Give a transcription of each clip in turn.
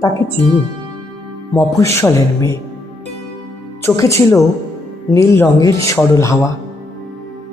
তাকে চিনি। মফস্বলের মেয়ে। চোখে ছিল নীল রঙের সরল হাওয়া।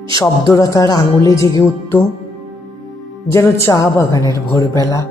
শব্দরা তার আঙুলে জেগে উঠত যেন চা বাগানের ভোরবেলা।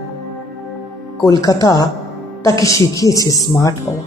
কলকাতা তাকে শিখিয়েছে স্মার্ট হওয়া।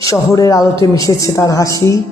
শহরের আলোতে মিশেছে তার হাসি।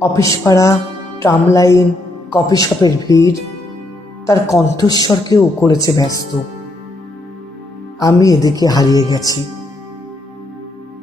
অফিস পাড়া ট্রাম লাইন, কফি শপের ভিড়, তার কণ্ঠস্বরকেও করেছে ব্যস্ত। আমি এদিকে হারিয়ে গেছি।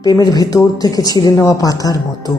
প্রেমের ভেতর থেকে ছিঁড়ে নেওয়া পাতার মতো।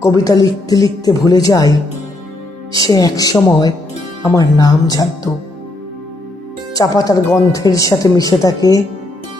কবিতা লিখতে লিখতে ভুলে যাই, সে একসময় আমার নাম জানত। চাপাতার গন্ধের সাথে মিশে থাকে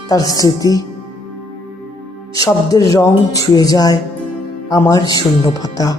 তার স্মৃতি। শব্দের রং ছুঁয়ে যায় আমার শূন্য পাতা।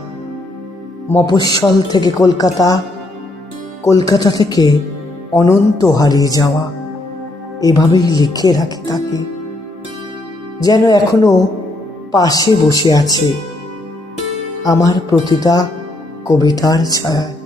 মফস্বল থেকে কলকাতা কলকাতা থেকে অনন্ত হারিয়ে যাওয়া। এভাবেই লিখে রাখি তাকে। যেন এখনও পাশে বসে আছে আমার প্রতিটা কবিতার ছায়ায়।